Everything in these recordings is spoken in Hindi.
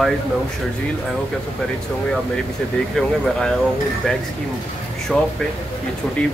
गाइस मैं हूँ शर्जील। आई होप कैसे खरीद से होंगे। आप मेरे पीछे देख रहे होंगे। मैं आया हुआ हूँ बैग्स की शॉप पे। ये छोटी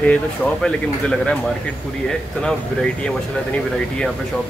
ये तो शॉप है लेकिन मुझे लग रहा है मार्केट पूरी है। इतना वैरायटी है माशाल्लाह इतनी वैरायटी है यहाँ पे शॉप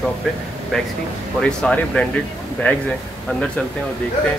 शॉप पे बैग्स की। और ये सारे ब्रांडेड बैग्स हैं। अंदर चलते हैं और देखते हैं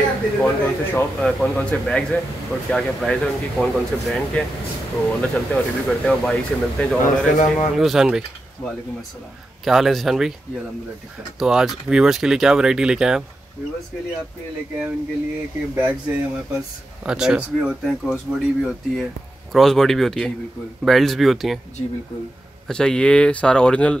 कि कौन कौन से शॉप कौन कौन से बैग्स हैं और क्या क्या प्राइस है उनकी कौन कौन से ब्रांड के हैं। तो अंदर चलते हैं और रिव्यू करते हैं और भाई से मिलते हैं जो ऑनर है हुसैन भाई वालेकुम अस्सलाम। क्या हाल है हुसैन भाई जी अल्हम्दुलिल्लाह ठीक है तो आज व्यूवर्स के लिए क्या वैरायटी लेके आए आप? व्यूवर्स के लिए आपके लिए लेके आए उनके लिए कि बैग्स हैं हमारे पास। अच्छा। बैग्स भी होते हैं क्रॉस बॉडी भी होती है। क्रॉस बॉडी भी होती जी है बिल्कुल। बेल्ट्स भी होती हैं? जी बिल्कुल। अच्छा ये सारा ओरिजिनल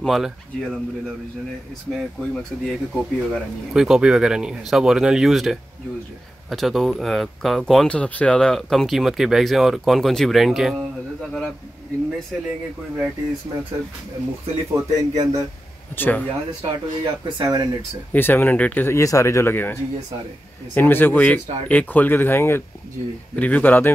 माल है? जी अल्हम्दुलिल्लाह ओरिजिनल है। इसमें कोई मकसद ये है कि कॉपी वगैरह नहीं है। कोई कॉपी वगैरह नहीं है? सब ओरिजिनल यूज्ड है? यूज़ है। अच्छा तो क- कौन सा सबसे ज़्यादा कम कीमत के बैग्स हैं और कौन कौन सी ब्रांड के हैं? अगर आप इनमें से लेंगे कोई वैरायटी इसमें अक्सर मुख्तलिफ़ होते हैं इनके अंदर अच्छा। तो यहाँ से स्टार्ट हो जाएगी आपके सेवन हंड्रेड से। ये सेवन हंड्रेड के ये सारे जो लगे हुए हैं? जी ये सारे। ये इनमें से कोई एक एक खोल के दिखाएँगे? जी रिव्यू करा दें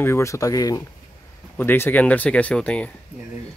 व्यूवर्स को ताकि वो देख सके अंदर से कैसे होते हैं।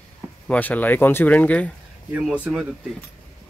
माशाल्लाह ये कौन सी ब्रांड के? ये मौसम दुत्ती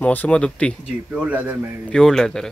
मौसम दुप्ती? जी प्योर लेदर में प्योर लेदर है।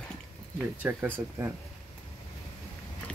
जी चेक कर सकते हैं।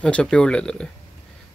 अच्छा प्योर लेदर है।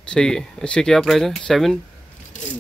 सही है। इसके क्या प्राइस है? सेवन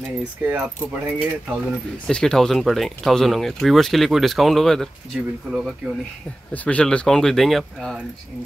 नहीं इसके आपको पड़ेंगे थाउज़ेंड रुपीज़ इसके थाउज़ेंड पड़ेंगे थाउज़ेंड होंगे। तो व्यूवर्स के लिए कोई डिस्काउंट होगा इधर? जी बिल्कुल होगा क्यों नहीं? स्पेशल डिस्काउंट कुछ देंगे आप? हाँ,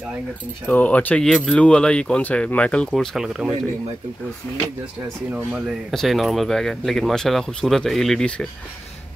आएँगे तो तो अच्छा ये ब्लू वाला ये कौन सा है? माइकल कोर्स का लग रहा है मुझे। माइकल कोर्स नहीं है जस्ट ऐसे नॉर्मल है। अच्छा ये नॉर्मल बैग है लेकिन माशाल्लाह खूबसूरत है ये लेडीज़ के।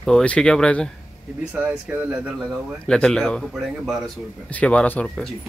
तो इसके क्या प्राइस है? ये भी सारा इसके अंदर लेदर लगा हुआ है। लेदर लगा हुआ पड़ेंगे बारह सौ रुपये इसके बारह सौ रुपये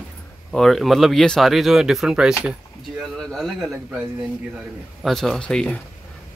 और मतलब ये सारे जो है डिफरेंट प्राइस के? जी अलग अलग अलग प्राइस है इनके सारे में। अच्छा सही है।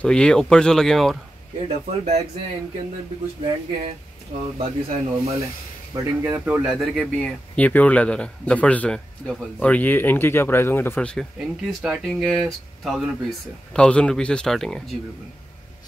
तो ये ऊपर जो लगे हुए हैं और? ये डफल बैग्स हैं इनके अंदर भी कुछ ब्रांड के हैं और बाकी सारे नॉर्मल हैं बट इनके अंदर प्योर लेदर के भी हैं। ये प्योर लेदर है डफर्स जो है। डफल और ये इनके क्या प्राइस होंगे डफर्स के? इनकी स्टार्टिंग है थाउज़ेंड रुपीज़ से। थाउज़ेंड रुपीज़ से स्टार्टिंग है? जी बिल्कुल।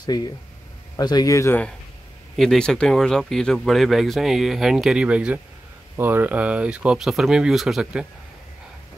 सही है। अच्छा ये जो है ये देख सकते हैं आप ये जो बड़े बैग्स हैं ये हैंड कैरी बैग्स हैं। और इसको आप सफ़र में भी यूज़ कर सकते हैं।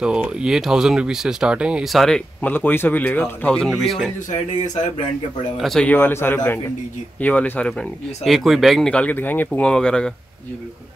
तो ये थाउज़ेंड रुपीज़ से स्टार्ट हैं ये सारे मतलब कोई सा भी लेगा तो थाउज़ेंड रुपीज़ के। जो साइड है ये सारे ब्रांड के पड़े हैं। अच्छा, ये वाले सारे हैं। Fendi, जी ये वाले सारे ब्रांड के। एक कोई बैग निकाल के दिखाएँगे पूमा वगैरह का? जी बिल्कुल।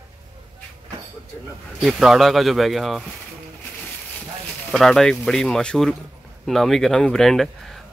ये प्राडा का जो बैग है हाँ। प्राडा एक बड़ी मशहूर नामी ग्रामी ब्रांड है।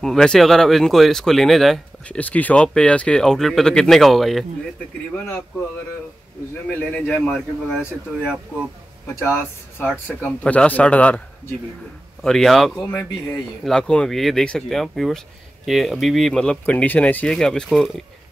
वैसे अगर आप इनको इसको लेने जाएँ इसकी शॉप पे या इसके आउटलेट पे तो कितने का होगा ये? ये तकरीबन आपको अगर उसमें लेने जाए मार्केट वगैरह से तो ये आपको पचास साठ से कम तो पचास साठ हज़ार। जी बिल्कुल। और यहाँ लाखों में भी है ये। लाखों में भी है। ये देख सकते हैं आप व्यूवर्स ये अभी भी मतलब कंडीशन ऐसी है कि आप इसको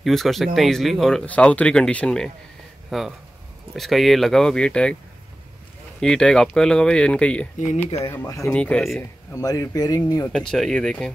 यूज़ कर सकते हैं इजीली और साफ़ सुथरी कंडीशन में। हाँ इसका ये लगा हुआ भी है टैग ये टैग आपका लगा हुआ है या इनका ही है? ये इन्हीं का है हमारा। इन्हीं का है ये। हमारी रिपेयरिंग नहीं होती। अच्छा ये देखें।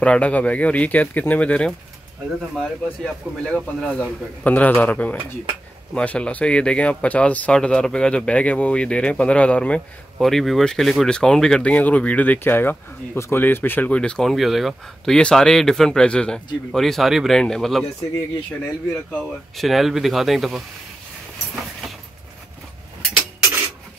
पराडा का बैग है और ये कैद कितने में दे रहे हैं हज़रत हमारे पास ये आपको मिलेगा पंद्रह हज़ार रुपये पंद्रह हज़ार रुपये में। जी। माशाल्लाह से। ये देखें आप पचास साठ हज़ार रुपये का जो बैग है वो ये दे रहे हैं पंद्रह हज़ार में। और ये व्यूवर्स के लिए कोई डिस्काउंट भी कर देंगे अगर वो वीडियो देख के आएगा तो उसको लिए स्पेशल कोई डिस्काउंट भी हो जाएगा। तो ये सारे डिफरेंट प्राइजेज हैं। और ये सारे ब्रांड है मतलब जैसे कि ये शनेल भी रखा हुआ है। शनैल भी दिखा दें एक दफ़ा।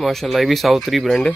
माशाल्लाह ये भी साउथरी ब्रांड है।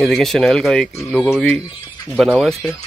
ये देखिए शनैल का एक लोगो भी बना हुआ है इस पर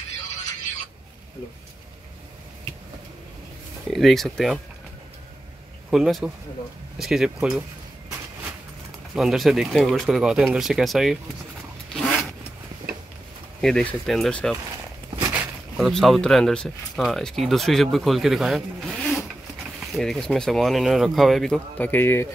देख सकते हैं आप। खोलना इसको। इसकी जिप खोलो अंदर से देखते हैं व्यूअर्स को दिखाते हैं अंदर से कैसा है ये। ये देख सकते हैं अंदर से आप। मतलब साफ़ सुथरा है अंदर से। हाँ इसकी दूसरी जिप भी खोल के दिखाएँ। ये देखिए इसमें सामान इन्होंने रखा हुआ है अभी तो ताकि ये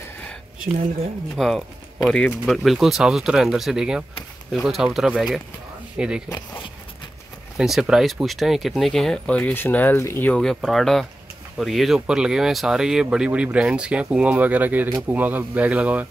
शनेल हाँ। और ये बिल्कुल साफ़ सुथरा है अंदर से देखें आप। बिल्कुल साफ़ सुथरा बैग है। ये देखें। इनसे प्राइस पूछते हैं कितने के हैं? और ये शनैल ये हो गया प्राडा और ये जो ऊपर लगे हुए हैं, सारे ये बड़ी बड़ी ब्रांड्स के हैं पूमा वगैरह के, देखें पूमा का बैग लगा हुआ है।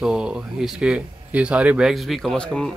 तो इसके, ये सारे बैग्स भी कम से कम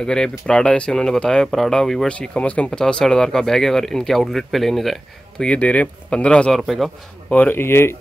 अगर ये अभी प्राडा जैसे उन्होंने बताया प्राडा वीवर्स ये कम से कम पचास साठ हज़ार का बैग है, अगर इनके आउटलेट पे लेने जाए तो ये दे रहे हैं पंद्रह हज़ार रुपये का। और ये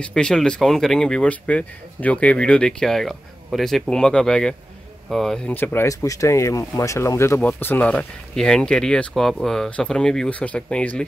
स्पेशल डिस्काउंट करेंगे व्यूवर्स पे, जो कि वीडियो देख के आएगा। और ऐसे पूमा का बैग है इनसे प्राइस पूछते हैं, ये माशाल्लाह मुझे तो बहुत पसंद आ रहा है। ये हैंड कैरी है, इसको आप सफ़र में भी यूज़ कर सकते हैं ईजिली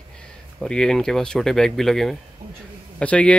और ये इनके पास छोटे बैग भी लगे हुए हैं। अच्छा ये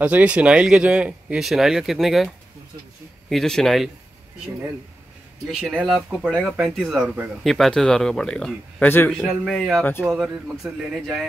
अच्छा ये शनाइल के जो है ये शनाइल का कितने का है? ये जो शनाइल। शनेल। ये शनेल आपको पड़ेगा पैंतीस हज़ार रुपये का। ये पैंतीस हज़ार का पड़ेगा। वैसे ओरिजिनल में ये आपको अगर मकसद लेने जाए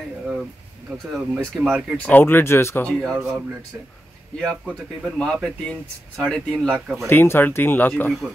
इसकी मार्केट से। आउटलेट जो है इसका। जी आउटलेट से। ये आपको तकरीबन वहाँ पे तीन साढ़े तीन लाख का पड़ेगा। तीन साढ़े तीन लाख का। बिल्कुल।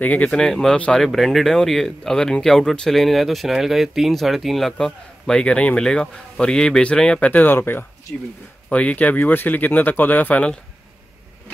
देखें कितने मतलब सारे ब्रांडेड हैं और ये अगर इनके आउटलेट से लेने जाए तो शनाइल का ये तीन साढ़े तीन लाख का भाई कह रहे हैं ये मिलेगा। और ये बेच रहे हैं पैंतीस हज़ार रुपये का? जी बिल्कुल। और ये क्या व्यूवर्स के लिए कितने तक का हो जाएगा फाइनल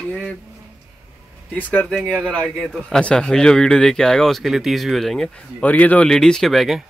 ये तीस कर देंगे अगर आगे तो। अच्छा ये जो वीडियो देख के आएगा उसके लिए तीस भी हो जाएँगे। और ये जो लेडीज़ के बैग हैं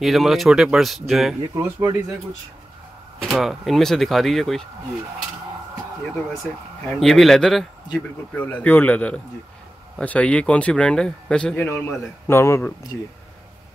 ये जो मतलब छोटे पर्स जो हैं। ये क्रॉस बॉडीज है कुछ? हाँ इनमें से दिखा दीजिए कोई। ये तो वैसे हैंड ये भी लेदर है। जी बिल्कुल प्योर लेदर प्योर लेदर है। जी। अच्छा ये कौन सी ब्रांड है वैसे? ये नॉर्मल है। नॉर्मल जी।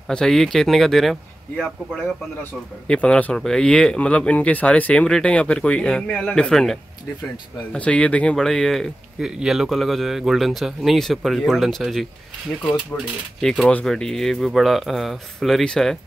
अच्छा ये कितने का दे रहे हैं? ये आपको पड़ेगा पंद्रह सौ रुपए ये पंद्रह सौ रुपये का। ये मतलब इनके सारे सेम रेट हैं या फिर कोई डिफरेंट है। डिफरेंट अच्छा ये देखें बड़ा ये येलो कलर का जो है गोल्डन सा। नहीं इससे ऊपर गोल्डन सा है जी। ये क्रॉस बॉडी है। ये क्रॉस बेडी ये भी बड़ा फ्लरी सा है।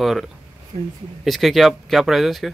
और इसके क्या क्या प्राइस है इसके?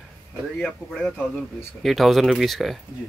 ये आपको पड़ेगा थाउज़ेंड रुपीज़ का। ये थाउज़ेंड रुपीज़ का है। जी।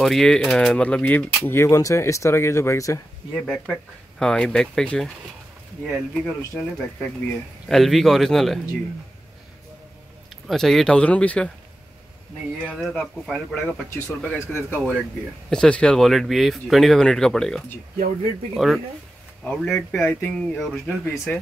और ये अ, मतलब ये ये कौन से इस तरह के जो बैग्स हैं ये बैकपैक हाँ ये बैक पैक जो है। ये एलवी का ओरिजिनल है बैकपैक भी है। एल का ओरिजिनल है? जी। अच्छा ये थाउज़ेंड रुपीज़ का नहीं ये हज़रत आपको फाइनल पड़ेगा पच्चीस सौ रुपए का इसके साथ इसका वॉलेट भी है। इससे इसके साथ वॉलेट भी है ट्वेंटी फाइव मिनट का पड़ेगा। जी। ये आउटलेट पे और आउटलेट पे आई थिंक ओरिजिनल पीस है।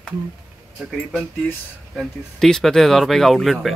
तकरीबन तीस पैंतीस। तीस पैंतीस हज़ार रुपये का आउटलेट पे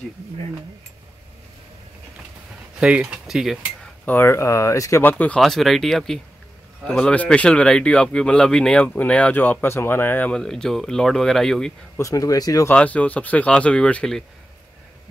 जी। सही है ठीक है। और इसके बाद कोई ख़ास वैरायटी है आपकी? तो मतलब स्पेशल वैरायटी आपकी मतलब अभी नया नया जो आपका सामान आया है मतलब जो लॉट वगैरह आई होगी उसमें तो कोई ऐसी जो खास जो सबसे खास हो व्यूवर्स के लिए?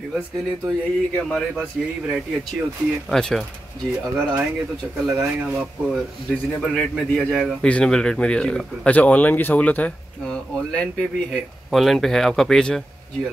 रिवर्स के लिए तो यही है कि हमारे पास यही वैरायटी अच्छी होती है। अच्छा। जी अगर आएँगे तो चक्कर लगाएँगे हम आपको रिजनेबल रेट में दिया जाएगा। रीजनेबल रेट में दिया जाएगा। अच्छा ऑनलाइन की सहूलत है? ऑनलाइन पे भी है। ऑनलाइन पे है आपका पेज है? जी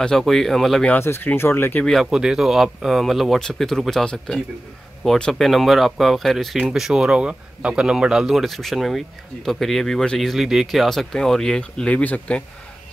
अच्छा कोई मतलब यहाँ से स्क्रीनशॉट लेके भी आपको दे तो आप मतलब व्हाट्सएप के थ्रू पहुँचा सकते हैं। बिल्कुल व्हाट्सएप पे नंबर आपका खैर स्क्रीन पे शो हो रहा होगा। आपका नंबर डाल दूँगा डिस्क्रिप्शन में भी। तो फिर ये व्यूवर्स इजीली देख के आ सकते हैं और ये ले भी सकते हैं।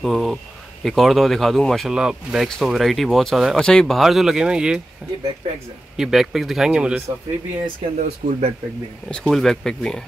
तो एक और दो दिखा दूँ माशाल्लाह बैग्स तो वैरायटी बहुत ज़्यादा है। अच्छा ये बाहर जो लगे हुए हैं ये? ये बैकपैक्स हैं। ये बैकपैक्स दिखाएँगे मुझे? सफ़े भी हैं इसके अंदर स्कूल बैकपैक भी हैं। स्कूल बैकपैक भी हैं।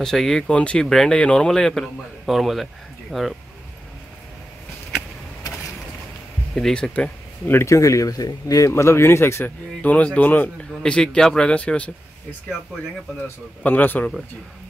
अच्छा ये कौन सी ब्रांड है? ये नॉर्मल है या फिर नॉर्मल है। नॉर्मल है? और ये देख सकते हैं लड़कियों के लिए वैसे। ये मतलब यूनिसेक्स है। दोनों दोनों इसके क्या प्राइस है इसके वैसे? इसके आपको हो जाएँगे पंद्रह सौ रुपये पंद्रह सौ रुपये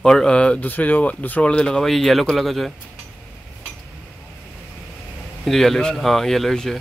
और दूसरे जो दूसरा वाला जो लगा हुआ है ये येलो कलर का जो है। जो येलो हाँ। येलो जो है।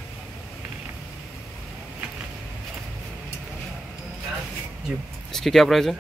जी। इसकी क्या प्राइस है?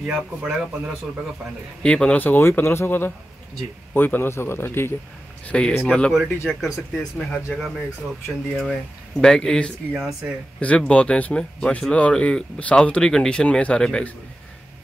ये आपको पड़ेगा पंद्रह सौ रुपये का फाइनल ये पंद्रह सौ का वही पंद्रह सौ का था? जी। वही पंद्रह सौ का था ठीक है। सही है मतलब क्वालिटी चेक कर सकते हैं इसमें हर जगह में ऑप्शन दिए हुए हैं। बैग इस इसकी यहाँ से। जिप बहुत है इसमें माशाल्लाह और ये साफ़ सुथरी कंडीशन में है सारे बैग्स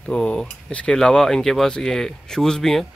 तो इसके अलावा इनके पास ये शूज़ भी हैं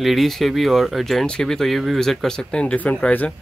लेडीज़ के भी और जेंट्स के भी तो ये भी विज़िट कर सकते हैं डिफरेंट प्राइस हैं।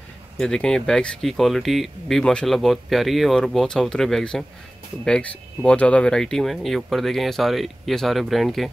ये देखें ये बैग्स की क्वालिटी भी माशाल्लाह बहुत प्यारी है और बहुत साफ़ सुथरे बैग्स हैं। तो बैग्स बहुत ज़्यादा वैरायटी में ये ऊपर देखें ये सारे ये सारे ब्रांड के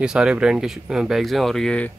ये सारे ब्रांड के बैग्स हैं और ये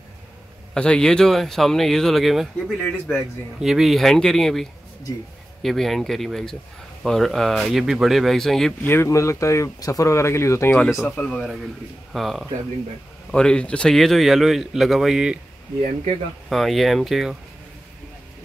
अच्छा ये जो है सामने ये जो लगे हुए ये भी लेडीज़ बैग्स हैं। ये भी हैंड कैरी हैं अभी? जी। ये भी हैंड कैरी बैग्स हैं। और अ, ये भी बड़े बैग्स हैं। ये ये भी मुझे लगता है सफ़र वगैरह के लिए होते हैं ये वाले तो? सफल वगैरह के लिए। हाँ। ट्रैवलिंग बैग और अच्छा ये जो येलो लगा हुआ ये? ये एम के का? हाँ ये एम के का।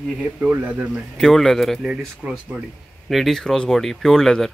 ये है प्योर लेदर में। प्योर लेदर है। Ladies cross body ladies cross body pure leather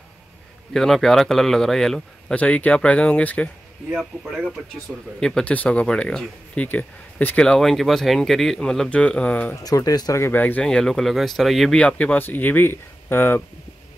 कितना प्यारा कलर लग रहा है येलो अच्छा ये क्या प्राइस होंगे इसके? ये आपको पड़ेगा पच्चीस सौ रुपये ये पच्चीस सौ का पड़ेगा। ठीक है। इसके अलावा इनके पास हैंड कैरी मतलब जो छोटे इस तरह के बैग्स हैं येलो कलर का इस तरह ये भी आपके पास ये भी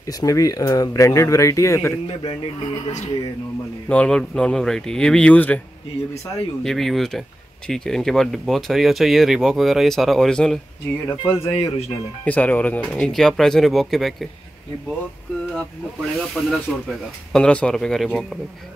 इसमें भी ब्रांडेड वैरायटी है फिर? इनमें ब्रांडेड नहीं है जस्ट ये नॉर्मल है। नॉर्मल नॉर्मल वैरायटी ये भी यूज्ड है? ये भी सारे यूज़ ये भी यूज्ड है ठीक है इनके बाद बहुत सारी अच्छा ये रिबॉक वगैरह ये सारा ओरिजिनल है? जी ये डफल्स हैं ये ओरिजिनल है। ये सारे ओरिजिनल हैं ये क्या प्राइस है रिबॉक के बैग के? ये बॉक आपको पड़ेगा पंद्रह सौ रुपये का। पंद्रह सौ रुपये का रिबॉक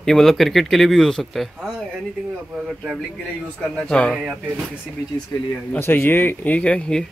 ये मतलब क्रिकेट के लिए भी यूज़ हो सकता है। हाँ एनीथिंग आप अगर ट्रैवलिंग के लिए यूज़ करना चाहें या फिर किसी भी चीज़ के लिए अच्छा ये ये क्या है? ये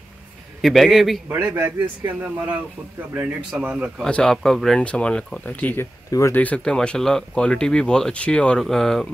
ये बैग है अभी? बड़े बैग है इसके अंदर हमारा खुद का ब्रांडेड सामान रखा अच्छा आपका ब्रांड सामान रखा होता है ठीक है। व्यूवर्स देख सकते हैं माशाल्लाह क्वालिटी भी बहुत अच्छी है और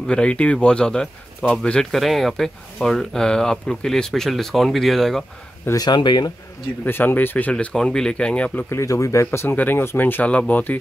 वैरायटी भी बहुत ज़्यादा है। तो आप विज़िट करें यहाँ पे और आप लोग के लिए स्पेशल डिस्काउंट भी दिया जाएगा। रिशान भाई है ना? रिशान भाई स्पेशल डिस्काउंट भी लेके आएँगे आप लोग के लिए। जो भी बैग पसंद करेंगे उसमें इंशाल्लाह बहुत ही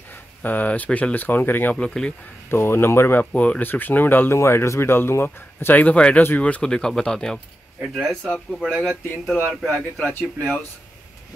स्पेशल डिस्काउंट करेंगे आप लोग के लिए। तो नंबर मैं आपको डिस्क्रिप्शन में भी डाल दूँगा एड्रेस भी डाल दूँगा। अच्छा एक दफ़ा एड्रेस व्यूवर्स को दिखा बताते हैं आप। एड्रेस आपको पड़ेगा तीन तलवार पे आगे कराची प्ले हाउस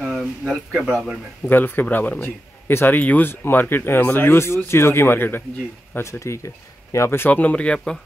गल्फ के बराबर में। गल्फ के बराबर में। ये सारी यूज़ मार्केट मतलब यूज़ चीज़ों की मार्केट है। जी। अच्छा ठीक है। यहाँ पे शॉप नंबर क्या है आपका?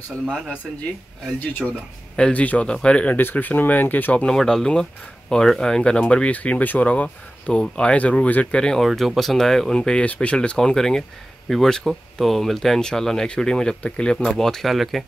सलमान हसन जी, एल जी चौदह। एल जी चौदह। खैर डिस्क्रिप्शन में मैं इनके शॉप नंबर डाल दूँगा और इनका नंबर भी स्क्रीन पे शो रहा होगा। तो आएँ, ज़रूर विज़िट करें और जो पसंद आए, उन पर ये स्पेशल डिस्काउंट करेंगे व्यूवर्स को। तो मिलते हैं इंशाल्लाह नेक्स्ट वीडियो में। जब तक के लिए अपना बहुत ख्याल रखें।